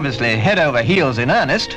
obviously head over heels in earnest.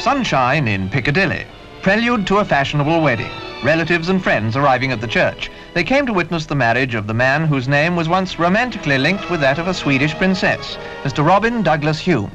Sunshine in Piccadilly, prelude to a fashionable wedding. Relatives and friends arriving at the church. They came to witness the marriage of the man whose name was once romantically linked with that of a Swedish princess, Mr. Robin Douglas-Home.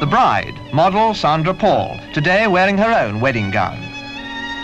The bride, model Sandra Paul, today wearing her own wedding gown.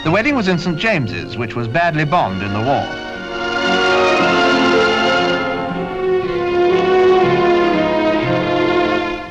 The wedding was in St. James's, which was badly bombed in the war.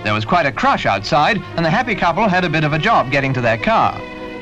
There was quite a crush outside, and the happy couple had a bit of a job getting to their car.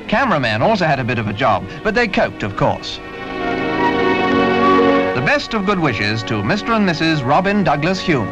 Cameraman also had a bit of a job, but they coped, of course. The best of good wishes to Mr. and Mrs. Robin Douglas-Home.